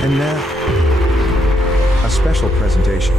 And now, a special presentation.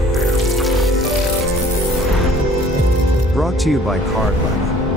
Brought to you by Card Ladder.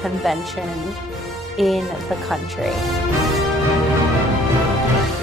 Convention in the country.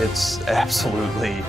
It's absolutely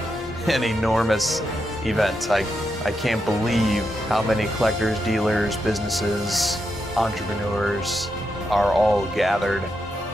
an enormous event. I, I can't believe how many collectors, dealers, businesses, entrepreneurs are all gathered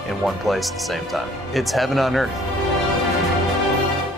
in one place at the same time. It's heaven on earth.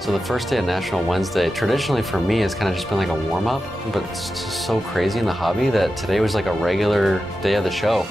So the first day of National Wednesday, traditionally for me, has kind of just been like a warm up, but it's just so crazy in the hobby that today was like a regular day of the show.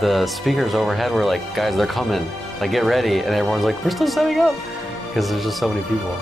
The speakers overhead were like, guys, they're coming. Like, get ready. And everyone's like, we're still setting up because there's just so many people.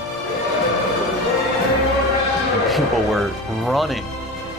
People were running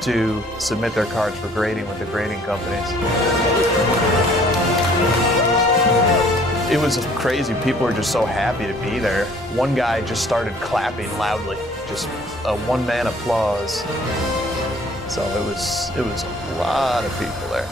to submit their cards for grading with the grading companies. It was crazy. People were just so happy to be there. One guy just started clapping loudly, just a one-man applause. So it was it was a lot of people there.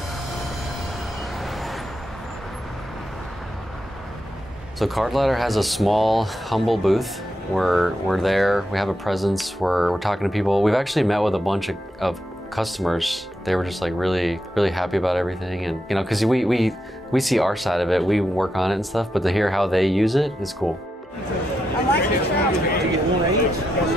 So Card Ladder has a small, humble booth. We're, we're there, we have a presence, we're, we're talking to people. We've actually met with a bunch of, of customers. They were just like really, really happy about everything. And, you know, because we, we, we see our side of it, we work on it and stuff, but to hear how they use it is cool.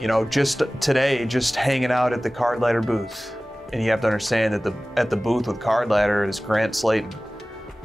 You know, just today, just hanging out at the Card Ladder booth. And you have to understand that the at the booth with Card Ladder is Grant Slayton,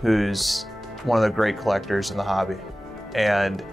who's one of the great collectors in the hobby. And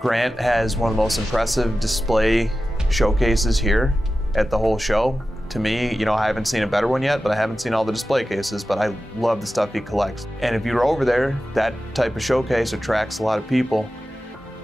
Grant has one of the most impressive display showcases here at the whole show. To me, you know, I haven't seen a better one yet, but I haven't seen all the display cases, but I love the stuff he collects. And if you're over there, that type of showcase attracts a lot of people.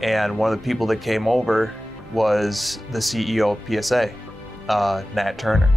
And one of the people that came over was the CEO of PSA, uh, Nat Turner.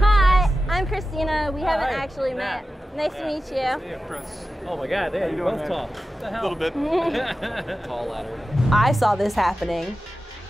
Hi, I'm Kristina. We haven't Hi, actually Nat. met. Nice to meet you. Yeah, Chris. Oh my God, yeah, you're both tall. What the hell? A little bit. Tall ladder. I saw this happening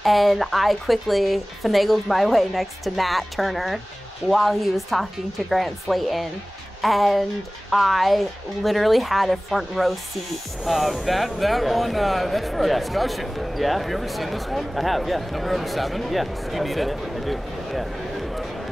and I quickly finagled my way next to Nat Turner while he was talking to Grant Slayton. And I literally had a front row seat. Uh, that that Yeah. one, uh, that's for a Yeah. discussion. Yeah? Have you ever seen this one? I have, yeah. Number number seven. Yeah. Do you I've need seen it? I do. Yeah.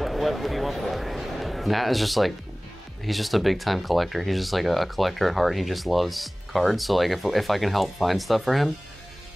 What, what, what do you want for it? Nat is just like, he's just a big time collector. He's just like a, a collector at heart. He just loves cards. So like, if, if I can help find stuff for him,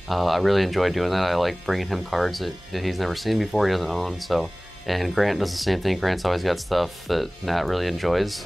uh, I really enjoy doing that. I like bringing him cards that, that he's never seen before, he doesn't own. So, and Grant does the same thing. Grant's always got stuff that Nat really enjoys.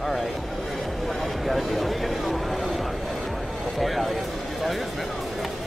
All right. You got a deal. It's all yours. It's all yours, man.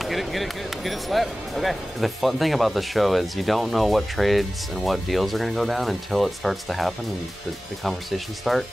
Get it, get it, get it, get it slapped. Okay. The fun thing about the show is you don't know what trades and what deals are going to go down until it starts to happen and the, the conversations start.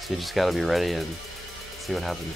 So you just got to be ready and see what happens.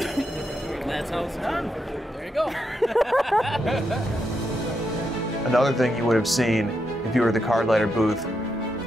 And that's how it's done. There you go. Another thing you would have seen if you were at the Card Ladder booth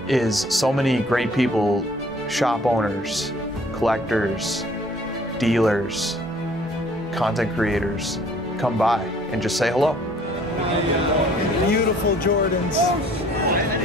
is so many great people, shop owners, collectors, dealers, content creators come by and just say hello. Beautiful Jordans. Oh,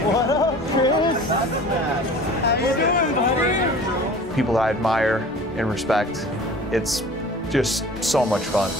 what up, Chris? How you doing, buddy? People that I admire and respect. It's just so much fun.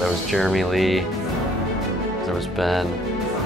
There was Jeremy Lee, there was Ben,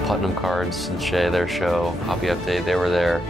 Putnam Cards and Shay, their show, Hobby Update, they were there.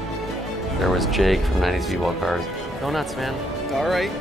There was Jake from 90s B-Ball Cards. Go nuts, man. All right.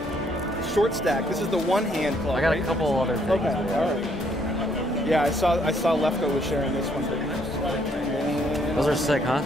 Short stack. This is the one hand club. I got a couple other things. Okay. All right. Yeah, I saw. I saw Lefkoe was sharing this one. And Those are sick, huh?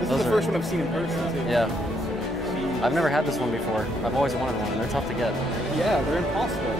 This those is the are- first one I've seen in person too. Yeah. I've never had this one before. I've always wanted one, and they're tough to get. Yeah, they're impossible.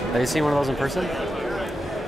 Have you seen one of those in person?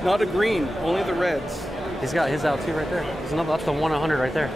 Not a green, only the reds. He's got his out too right there. There's another, that's the 1 100 right there.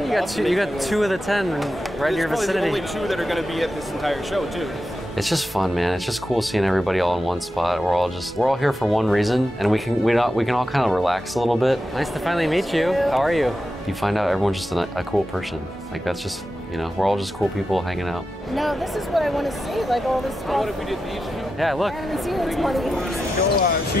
You got two, you got two of the ten right in your There's probably vicinity. only two that are going to be at this entire show too. It's just fun, man. It's just cool seeing everybody all in one spot. We're all just we're all here for one reason, and we can we not we can all kind of relax a little bit. Nice to finally meet you. How are you? You find out everyone's just a, a cool person. Like that's just you know we're all just cool people hanging out. No, this is what I want to see, like all this stuff. What if we did these? Yeah, look. I haven't seen it in 20 years. Go, uh, she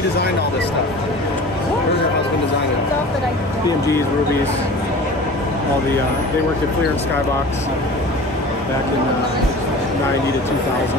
designed all this stuff. Her and her husband designed it. Stuff that I PMGs, Rubies, all the, uh, they worked at Fleer and Skybox back in uh, 90 to 2000.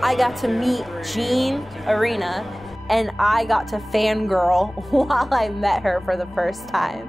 I got to meet Jean Arena and I got to fangirl while I met her for the first time.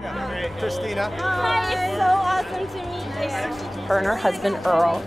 Kristina. Hi, it's so awesome to meet you. Her and her husband Earl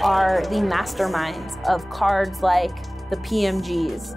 are the masterminds of cards like the PMGs.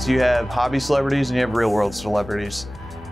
So you have hobby celebrities and you have real world celebrities.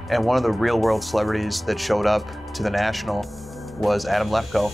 And one of the real world celebrities that showed up to the National was Adam Lefkoe.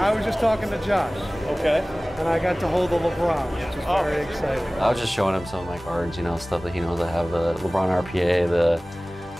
I was just talking to Josh, Okay. and I got to hold the LeBron, which is oh. very exciting. I was just showing him some of my cards, you know, stuff that he knows I have the LeBron RPA, the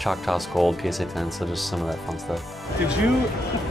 Choctaw Gold PSA 10, so just some of that fun stuff. Did you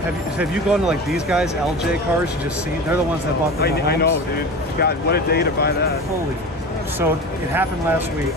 have you have you gone to like these guys, LJ cars? You just seen they're the ones that bought the I, Mahomes? I know, dude. God, what a day to buy that. Holy. So it happened last week,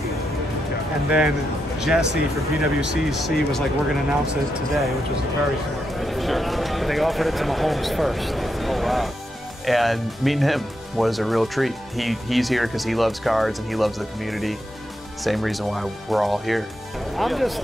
yeah. and then Jesse from PWCC was like, "We're going to announce it today," which was very smart. Sure. But they offered it to Mahomes first. Oh wow. And meeting him was a real treat. He, he's here because he loves cards and he loves the community. Same reason why we're all here. I'm just,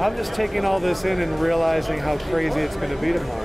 I'm just taking all this in and realizing how crazy it's going to be tomorrow.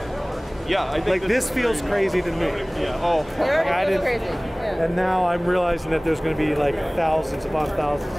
Yeah, I think Like this is feels very crazy to me. Yeah. Oh. Like, I didn't- And now I'm realizing that there's going to be like thousands upon thousands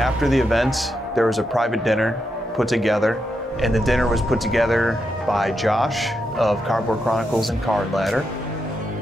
After the event, there was a private dinner put together, and the dinner was put together by Josh of Cardboard Chronicles and Card Ladder,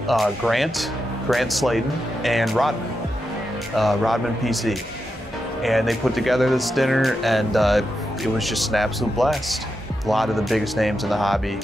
uh, Grant, Grant Slayton, and Rodman, uh, Rodman PC. And they put together this dinner, and uh, it was just an absolute blast. A lot of the biggest names in the hobby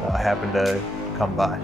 uh, happened to come by.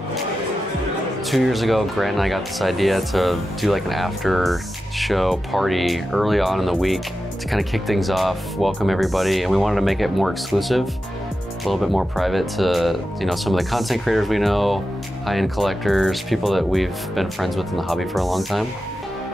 Two years ago, Grant and I got this idea to do like an after show party early on in the week to kind of kick things off, welcome everybody, and we wanted to make it more exclusive, a little bit more private to you know some of the content creators we know, high-end collectors, people that we've been friends with in the hobby for a long time,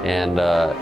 and uh,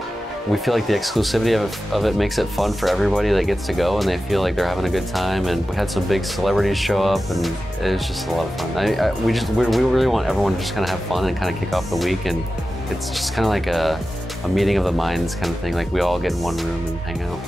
we feel like the exclusivity of, of it makes it fun for everybody that gets to go and they feel like they're having a good time. And we had some big celebrities show up and it was just a lot of fun. I, I, we just we, we really want everyone to just kind of have fun and kind of kick off the week and it's just kind of like a, a meeting of the minds kind of thing. Like we all get in one room and hang out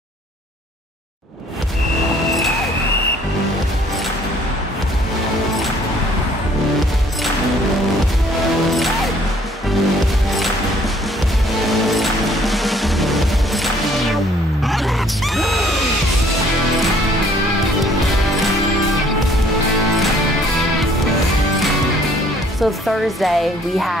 We had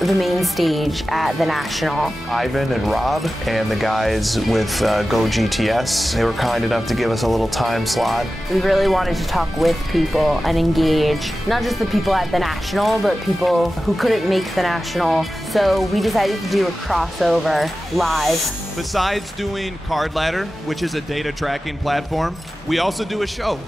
the main stage at the National. Ivan and Rob and the guys with uh, Go GTS, they were kind enough to give us a little time slot. We really wanted to talk with people and engage not just the people at the National, but people who couldn't make the National. So we decided to do a crossover live. Besides doing Card Ladder, which is a data tracking platform, we also do a show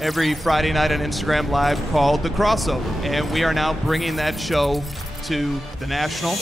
every Friday night on Instagram Live called The Crossover. And we are now bringing that show to the National.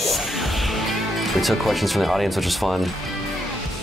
we took questions from the audience which was fun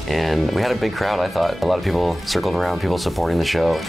and we had a big crowd i thought a lot of people circled around people supporting the show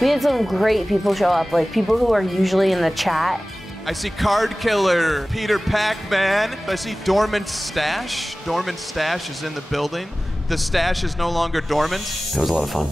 We had some great people show up, like people who are usually in the chat. I see Card Killer, Peter Pac-Man. I see Dormant Stash. Dormant Stash is in the building. The stash is no longer dormant. it was a lot of fun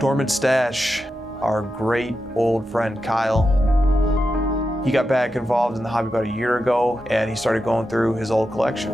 Dormant Stash, our great old friend Kyle. He got back involved in the hobby about a year ago and he started going through his old collection.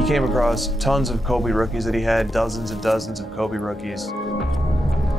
He came across tons of Kobe rookies that he had, dozens and dozens of Kobe rookies.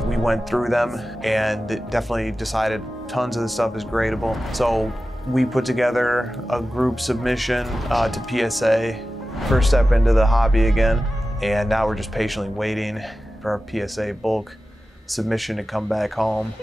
We we went through them and definitely decided tons of the stuff is gradable. So we put together a group submission uh, to PSA, first step into the hobby again, and now we're just patiently waiting for our PSA bulk submission to come back home.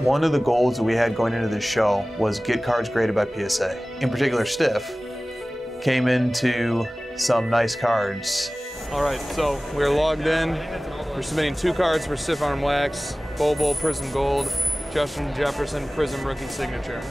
One of the goals that we had going into this show was get cards graded by PSA. In particular, Stiff came into some nice cards. All right, so we're logged in. We're submitting two cards for Stiff Arm Wax, Bobo Prizm Gold, Justin Jefferson Prizm Rookie Signature.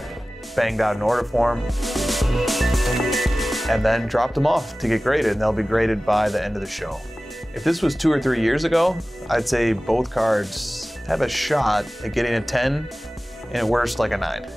Banged out an order form and then dropped them off to get graded, and they'll be graded by the end of the show. If this was two or three years ago, I'd say both cards have a shot at getting a 10 and at worst like a 9.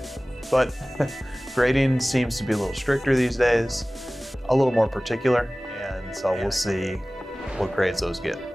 But grading seems to be a little stricter these days, a little more particular, and so we'll see what grades those get.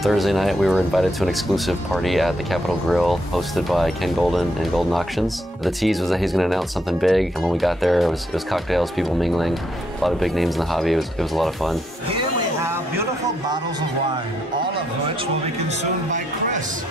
Thursday night, we were invited to an exclusive party at the Capital Grille, hosted by Ken Goldin and Goldin Auctions. The tease was that he's going to announce something big, and when we got there, it was, it was cocktails, people mingling, a lot of big names in the hobby. It was, it was a lot of fun. Here we have beautiful bottles of wine, all of which will be consumed by Chris,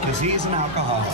because he's an alcoholic.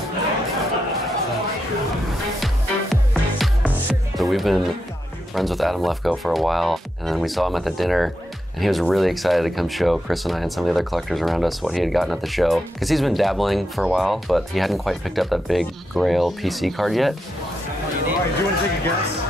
So we've been friends with Adam Lefkoe for a while, and then we saw him at the dinner, and he was really excited to come show Chris and I and some of the other collectors around us what he had gotten at the show. Because he's been dabbling for a while, but he hadn't quite picked up that big Grail PC card yet. All right, do you want to take a guess?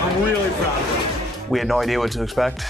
I'm really proud of you. We had no idea what to expect.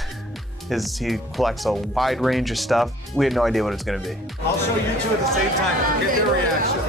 His, he collects a wide range of stuff. We had no idea what it's going to be. I'll show you two at the same time. Get their reaction.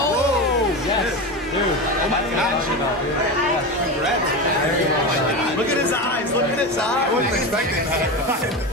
Oh, yes. Dude, oh my gosh. Congrats. Oh my God. Look at his eyes. Look at his eyes. I wasn't expecting that.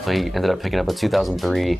So he ended up picking up a 2003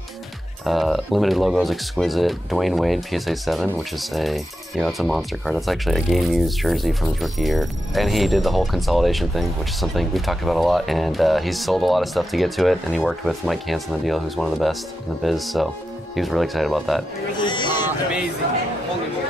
uh, limited logos exquisite Dwyane Wade PSA 7, which is a you know it's a monster card. That's actually a game used jersey from his rookie year. And he did the whole consolidation thing, which is something we've talked about a lot. And uh, he's sold a lot of stuff to get to it. And he worked with Mike Hansen on the deal, who's one of the best in the biz. So he was really excited about that. Uh, amazing. Holy moly.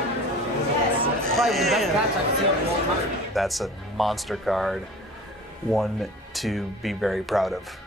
Probably the best patch I've seen in a long time. That's a monster card, one to be very proud of.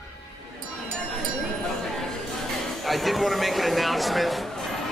I did want to make an announcement.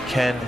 Ken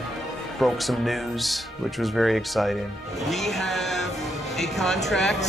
broke some news, which was very exciting. We have a contract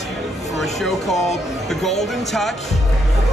for a show called The Goldin Touch,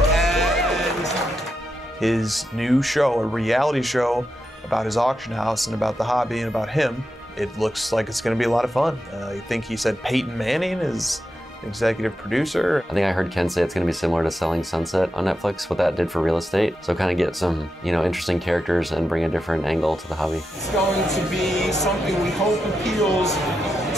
and His new show, a reality show about his auction house and about the hobby and about him, it looks like it's going to be a lot of fun. Uh, I think he said Peyton Manning is executive producer. I think I heard Ken say it's going to be similar to Selling Sunset on Netflix, what that did for real estate. So kind of get some, you know, interesting characters and bring a different angle to the hobby. it's going to be something we hope appeals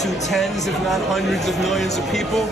to tens, if not hundreds of millions of people.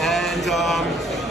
And um,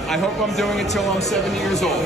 I hope I'm doing it till I'm 70 years old.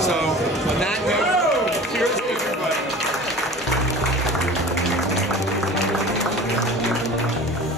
So, on that note, cheers to everybody.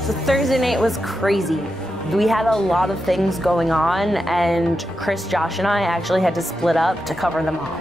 So Thursday night was crazy. We had a lot of things going on, and Chris, Josh, and I actually had to split up to cover them all.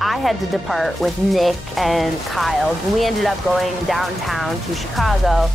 I had to depart with Nick and Kyle. We ended up going downtown to Chicago.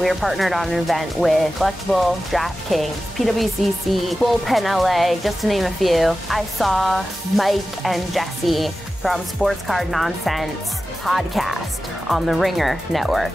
We were partnered on an event with Collectable, DraftKings, PWCC, Bullpen LA, just to name a few. I saw Mike and Jesse from Sports Card Nonsense podcast on the Ringer Network.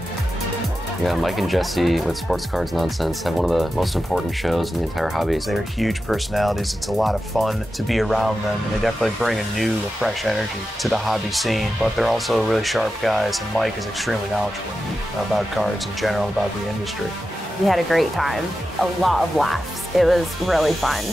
Yeah, Mike and Jesse with Sports Cards Nonsense have one of the most important shows in the entire hobby. They're huge personalities. It's a lot of fun to be around them, and they definitely bring a new, fresh energy to the hobby scene. But they're also really sharp guys, and Mike is extremely knowledgeable about cards in general, about the industry. We had a great time, a lot of laughs. It was really fun.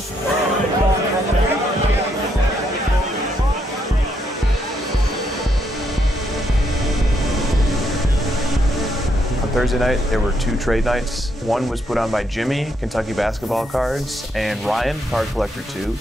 Thursday night, there were two trade nights. One was put on by Jimmy, Kentucky Basketball Cards, and Ryan, Card Collector 2.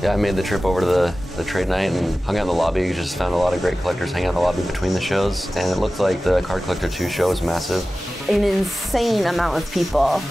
Yeah, I made the trip over to the, the trade night and hung out in the lobby. Just found a lot of great collectors hanging out in the lobby between the shows. And it looked like the Card Collector 2 show was massive. An insane amount of people.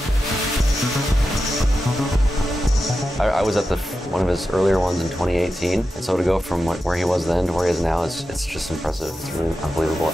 I, I was at the one of his earlier ones in 2018. And so to go from what, where he was then to where he is now, it's, it's just impressive. It's really unbelievable.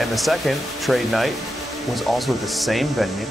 And the second trade night was also at the same venue.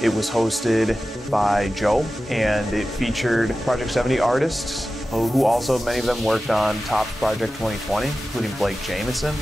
It was hosted by Joe, and it featured Project 70 artists who also, many of them worked on Top Project 2020, including Blake Jameson.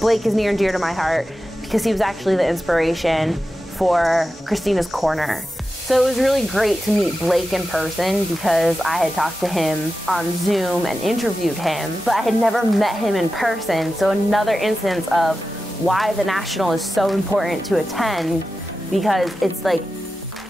Blake is near and dear to my heart because he was actually the inspiration for Kristina's Corner. So it was really great to meet Blake in person because I had talked to him on Zoom and interviewed him, but I had never met him in person. So another instance of why the National is so important to attend because it's like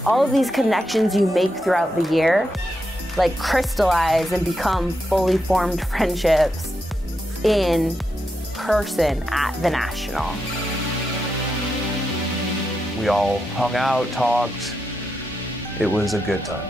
all of these connections you make throughout the year like crystallize and become fully formed friendships in person at the National. We all hung out, talked. It was a good time.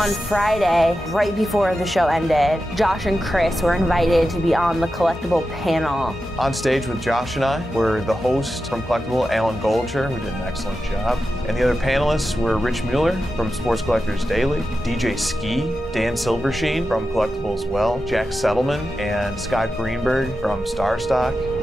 On Friday, right before the show ended, Josh and Chris were invited to be on the collectible panel. On stage with Josh and I were the host from Collectable, Alan Golcher, who did an excellent job. And the other panelists were Rich Mueller from Sports Collectors Daily, DJ Ski, Dan Silversheen from Collectable as well, Jack Settleman, and Scott Greenberg from Starstock.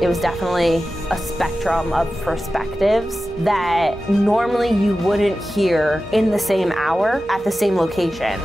It was definitely a spectrum of perspectives that normally you wouldn't hear in the same hour at the same location.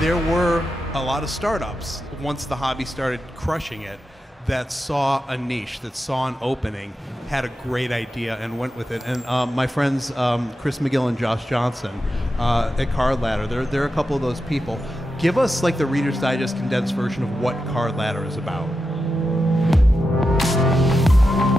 There were a lot of startups once the hobby started crushing it that saw a niche, that saw an opening, had a great idea, and went with it. And um, my friends um, Chris McGill and Josh Johnson uh, at Card Ladder, they're, they're a couple of those people. Give us like the Reader's Digest condensed version of what Card Ladder is about.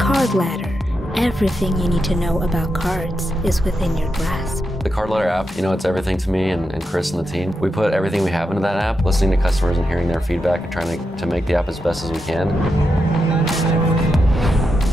Card Ladder. Everything you need to know about cards is within your grasp. The Card Ladder app, you know, it's everything to me and, and Chris and the team. We put everything we have into that app, listening to customers and hearing their feedback and trying to, to make the app as best as we can.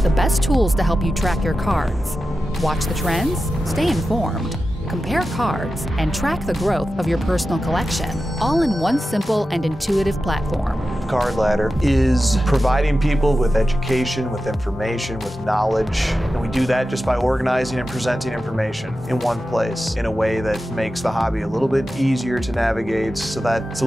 The best tools to help you track your cards. Watch the trends, stay informed, compare cards, and track the growth of your personal collection, all in one simple and intuitive platform. Card Ladder is providing people with education, with information, with knowledge. And we do that just by organizing and presenting information in one place in a way that makes the hobby a little bit easier to navigate so that it's a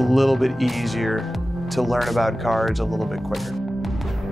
little bit easier to learn about cards a little bit quicker.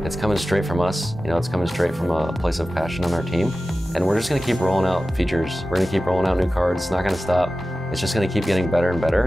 It's coming straight from us. You know, it's coming straight from a place of passion on our team. And we're just gonna keep rolling out features. We're gonna keep rolling out new cards. It's not gonna stop. It's just gonna keep getting better and better.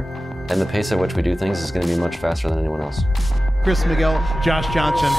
And the pace at which we do things is gonna be much faster than anyone else. Chris McGill, Josh Johnson.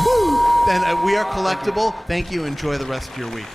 And uh, we are collectible. Thank you. Enjoy the rest of your week.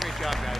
Great job, guys.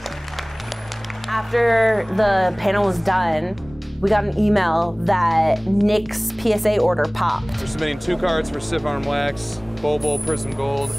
After the panel was done, we got an email that Nick's PSA order popped. We're submitting two cards for Stiff Arm Wax, Bobo Prizm Gold,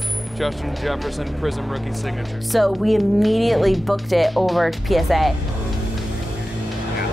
Justin Jefferson Prizm Rookie Signature. So we immediately booked it over to PSA.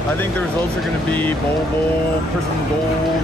I think the results are going to be Bobo, Prizm Gold,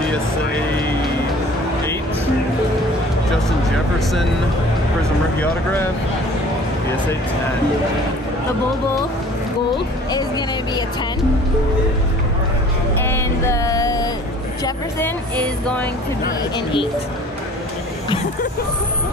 PSA 8, Justin Jefferson, Prizm Rookie Autograph, PSA 10. The Bol Bol Gold is gonna be a 10. And the Jefferson is going to be an 8.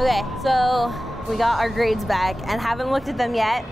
Okay, so we got our grades back and haven't looked at them yet.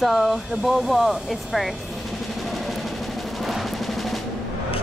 So the Bol Bol is first.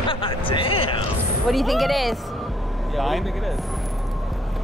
God damn. What do you think it is? Yeah, I think it is.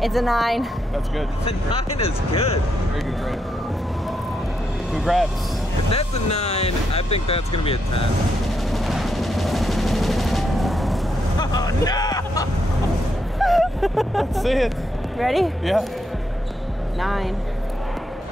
It's a nine. That's good. The nine is good. Very good grade. Congrats. If that's a nine, I think that's gonna be a ten. Let's see it. Ready? Yeah. Nine.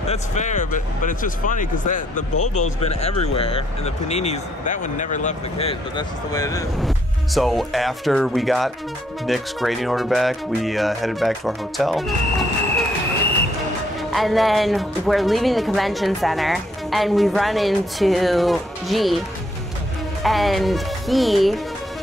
That's fair, but but it's just funny because that the Bol Bol's been everywhere, and the Paninis that one never left the cage. But that's just the way it is. So after we got Nick's grading order back, we uh, headed back to our hotel. And then we're leaving the convention center and we run into G. And he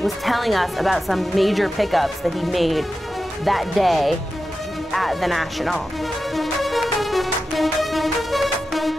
was telling us about some major pickups that he made that day at the National.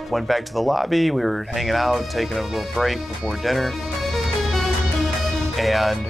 Went back to the lobby. We were hanging out, taking a little break before dinner. And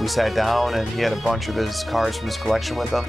we sat down, and he had a bunch of his cards from his collection with him.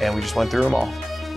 And we just went through them all.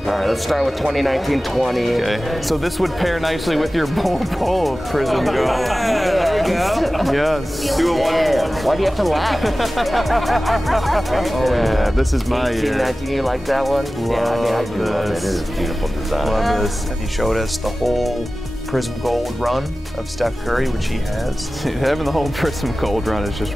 All right, let's start with 2019-20. Okay. So this would pair nicely with your Bol Bol Prizm Go. There you go. Yes. Do a one. Why do you have to laugh? Oh yeah, this is my 18, year. 19, you like that one? yeah, I mean, I do love it. It this. is a beautiful design. Love this. And he showed us the whole Prizm Gold run of Steph Curry, which he has. Dude, having the whole Prizm Gold run is just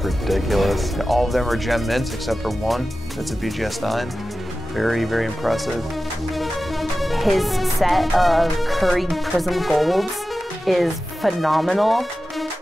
ridiculous. All of them are gem mints except for one. That's a BGS 9. Very, very impressive. His set of Curry Prizm Golds is phenomenal.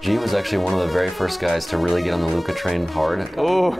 G was actually one of the very first guys to really get on the Luka train hard. Oh!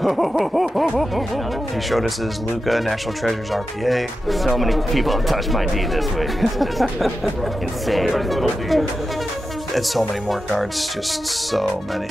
He showed us his Luka National Treasures RPA. So many people have touched my D this week. It's just insane. And so many more cards, just so many.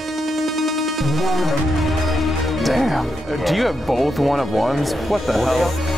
Damn. Do you have both one of ones? What the hell?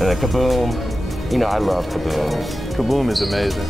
And the Kaboom, you know, I love Kabooms. Kaboom is amazing.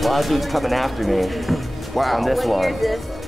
A lot of dudes coming after me Wow. on this one.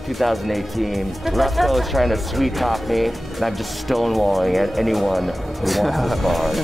2018. Lefkoe is trying to sweet talk me, and I'm just stonewalling at anyone who wants this card.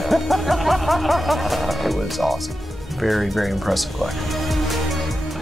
It was awesome. Very, very impressive collection.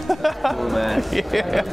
Cool, man. Yeah.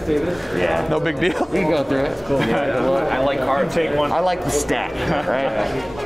Yeah. No big deal. We can go through it. Cool. I like cards. Take one. I like the stack, right?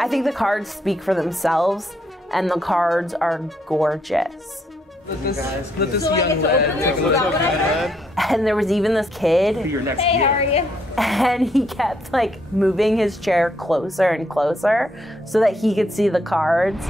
I think the cards speak for themselves, and the cards are gorgeous. Let this, let this young lad take a look And there was even this kid, Your next Hey, how are you? and he kept like moving his chair closer and closer so that he could see the cards.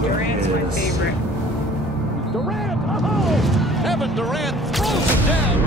Durant's my favorite. Durant, oh! Kevin Durant throws it down.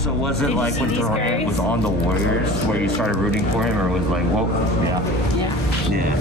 So was it Did like when these Durant guys? was on the Warriors where you started rooting for him, or was like, whoa, yeah, Yeah. yeah.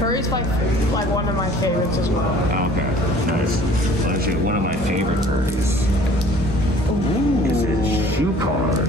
Curry's like like one of my favorites as well. Okay, nice. Well, Actually, one of my favorite cards is his shoe card.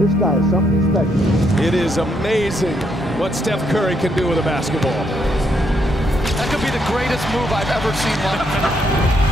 This guy is something special. It is amazing what Steph Curry can do with a basketball. That could be the greatest move I've ever seen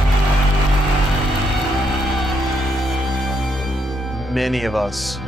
Many of us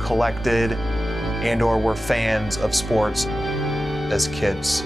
collected and or were fans of sports as kids.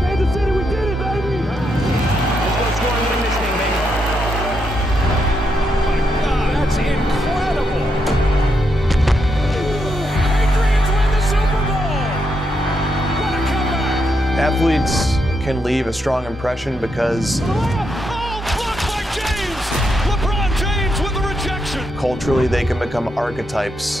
Leave a strong impression because Oh, blocked by James. LeBron James with the rejection. culturally they can become archetypes.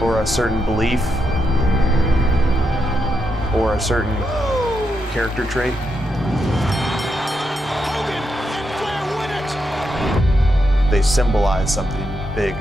For a certain belief. Or a certain character trait. They symbolize something big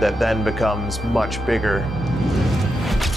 that then becomes much bigger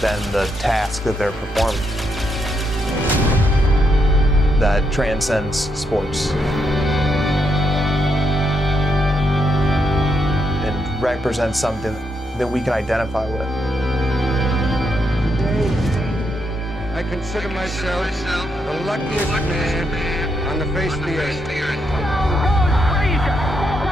than the task that they're performing that transcends sports and represents something that we can identify with. I consider myself the luckiest man on the face of the earth.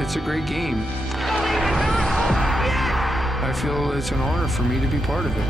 It's a great game. I feel it's an honor for me to be part of it.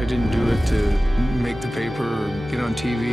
I didn't do it to make the paper or get on TV.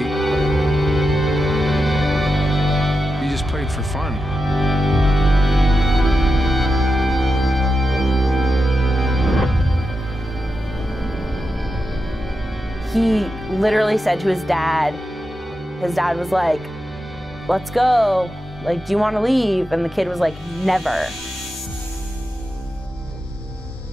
We just played for fun. He literally said to his dad, his dad was like, let's go. Like, do you want to leave? And the kid was like, never.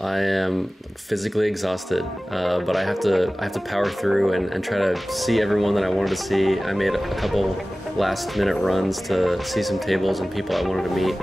I am physically exhausted, uh, but I have to I have to power through and, and try to see everyone that I wanted to see. I made a couple last minute runs to see some tables and people I wanted to meet.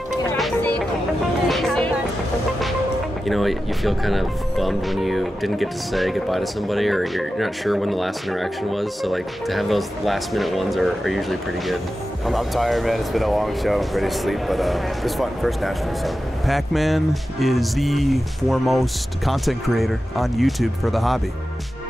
You know, you feel kind of bummed when you didn't get to say goodbye to somebody or you're not sure when the last interaction was. So like to have those last minute ones are, are usually pretty good. I'm, I'm tired, man. It's been a long show. I'm ready to sleep, but uh, it was fun. First national, so. Packman is the foremost content creator on YouTube for the hobby.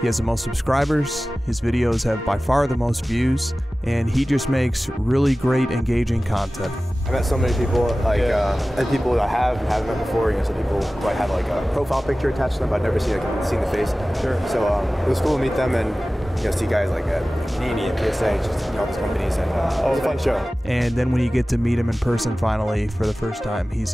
He has the most subscribers, his videos have by far the most views, and he just makes really great, engaging content. I met so many people, like uh, and people that I have and haven't met before. You know, some people who I had like a profile picture attached to them, but I'd never seen like, seen the face. Sure. So um, it was cool to meet them and you know see guys like at Panini and PSA, just you know all these companies, and uh, it was a fun show. And then when you get to meet him in person finally for the first time, he's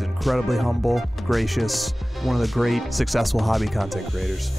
incredibly humble, gracious, one of the great, successful hobby content creators.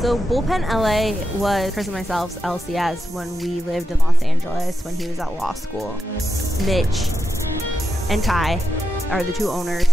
So Bullpen LA was Chris and myself's LCS when we lived in Los Angeles when he was at law school. Mitch and Tai are the two owners.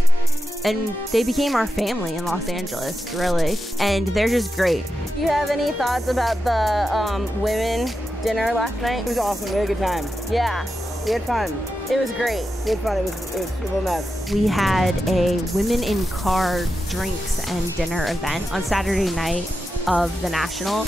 And they became our family in Los Angeles, really. And they're just great. Do you have any thoughts about the um, women dinner last night? It was awesome. We had a good time. Yeah. We had fun. It was great. We had fun. It was, it was a little nuts. We had a women in car drinks and dinner event on Saturday night of the National.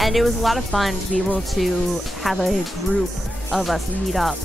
And it was a lot of fun to be able to have a group of us meet up.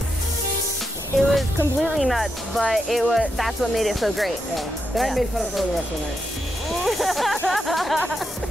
It was completely nuts, but it was that's what made it so great. Yeah. Then I made fun of her the rest of the night.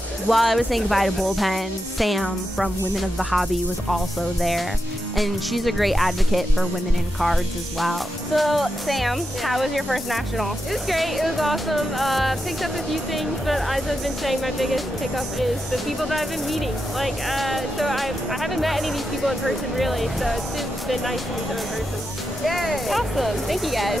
While I was saying goodbye to Bullpen, Sam from Women of the Hobby was also there. And she's a great advocate for women in cards as well. So, Sam, how was your first national? It was great. It was awesome. Uh, picked up a few things, but as I've been saying, my biggest pickup is the people that I've been meeting. Like, uh, so I, I haven't met any of these people in person really, so it's been, it's been nice to meet them in person. Yay! Awesome. Thank you guys.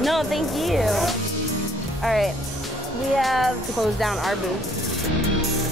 No, thank you. All right, we have to close down our booth.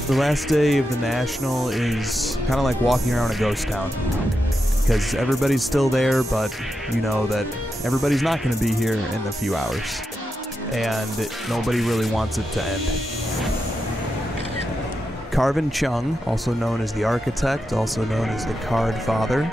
The last day of the National is kind of like walking around a ghost town because everybody's still there, but you know that everybody's not going to be here in a few hours. And nobody really wants it to end. Karvin Cheung, also known as the architect, also known as the card father,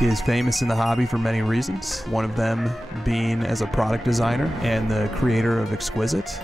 is famous in the hobby for many reasons. One of them being as a product designer and the creator of Exquisite.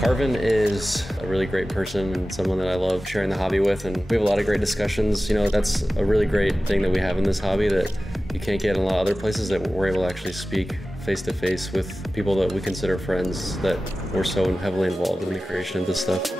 Karvin is a really great person and someone that I love sharing the hobby with, and we have a lot of great discussions. You know, that's a really great thing that we have in this hobby that you can't get in a lot of other places that we're able to actually speak face to face with people that we consider friends that we're so heavily involved in the creation of this stuff.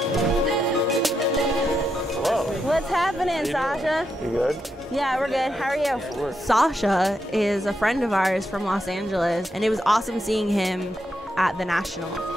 What's happening, Sasha? You good? Yeah, we're good. How are you? Sasha is a friend of ours from Los Angeles, and it was awesome seeing him at the National.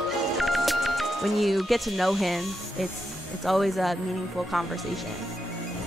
When you get to know him, it's it's always a meaningful conversation.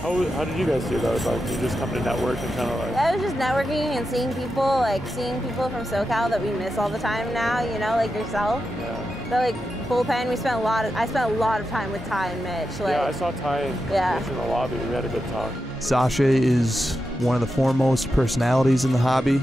How, how did you guys do that? Like, you just come to network and kind of like. I was just networking and seeing people, like seeing people from SoCal that we miss all the time now. You know, like yourself. Yeah. But like bullpen, we spent a lot. Of, I spent a lot of time with Tai and Mitch. Like, yeah, I saw Tai and Yeah. Mitch in the lobby. We had a good talk. Sasha is one of the foremost personalities in the hobby.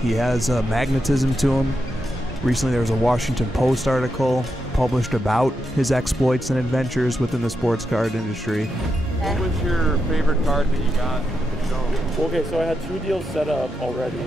He has a magnetism to him. Recently, there was a Washington Post article published about his exploits and adventures within the sports card industry. What was your favorite card that you got at the show? Okay, so I had two deals set up already,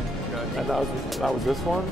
and that was that was this one.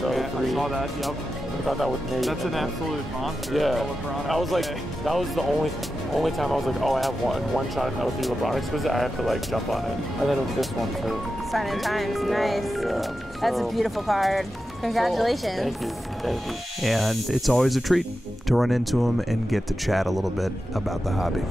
The Yeah, I saw that, yep. I got that with Nate. That's an then- absolute monster. Yeah, The LeBron that was like okay. that was the only only time I was like, oh, I have one one shot at that with the LeBron exquisite. I have to like jump on it, and then with this one too. Sign in times, nice. Yeah. That's so- a beautiful card. Congratulations. Thank you, thank you. And it's always a treat to run into him and get to chat a little bit about the hobby.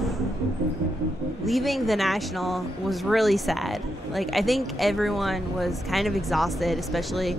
Leaving the national was really sad. Like I think everyone was kind of exhausted, especially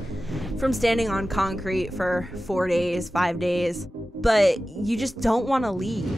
from standing on concrete for 4 days, 5 days. But you just don't want to leave.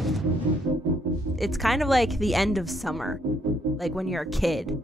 It's kind of like the end of summer, like when you're a kid.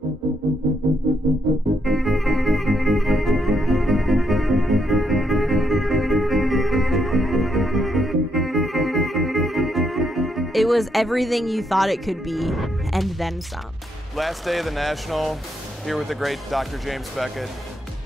It was everything you thought it could be, and then some. Last day of the National, here with the great Dr. James Beckett.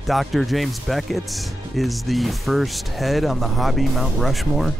Dr. James Beckett is the first head on the hobby Mount Rushmore.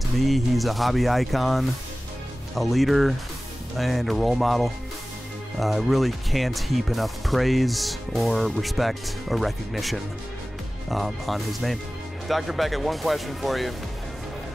To me, he's a hobby icon, a leader, and a role model. I uh, really can't heap enough praise or respect or recognition um, on his name. Dr. Beckett, one question for you.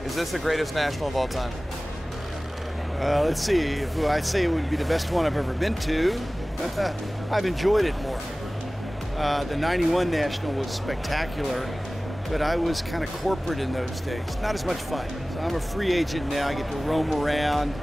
Is this the greatest national of all time? Uh, let's see. If I'd say it would be the best one I've ever been to, I've enjoyed it more. Uh, the 91 National was spectacular, but I was kind of corporate in those days. Not as much fun. So I'm a free agent now. I get to roam around,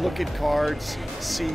look at cards, see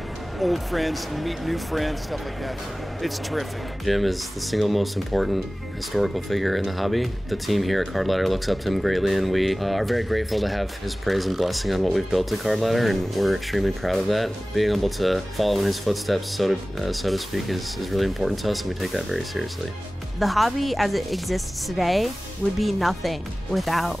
old friends, meet new friends, stuff like that. It's terrific. Jim is the single most important historical figure in the hobby. The team here at Card Ladder looks up to him greatly, and we uh, are very grateful to have his praise and blessing on what we've built at Card Ladder, and we're extremely proud of that. Being able to follow in his footsteps, so to, uh, so to speak, is, is really important to us, and we take that very seriously. The hobby as it exists today would be nothing without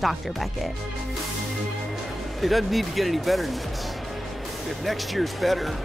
Dr. Beckett. It doesn't need to get any better than this. If next year's better,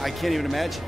I can't even imagine.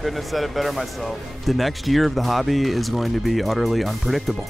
Couldn't have said it better myself. The next year of the hobby is going to be utterly unpredictable.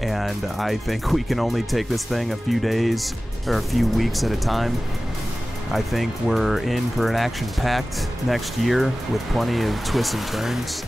And I think we can only take this thing a few days or a few weeks at a time. I think we're in for an action packed next year with plenty of twists and turns.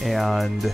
And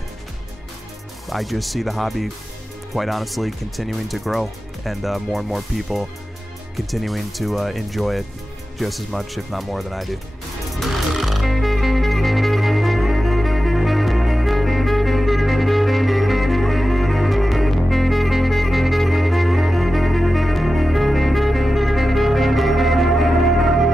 I just see the hobby, quite honestly, continuing to grow and uh, more and more people continuing to uh, enjoy it just as much, if not more, than I do.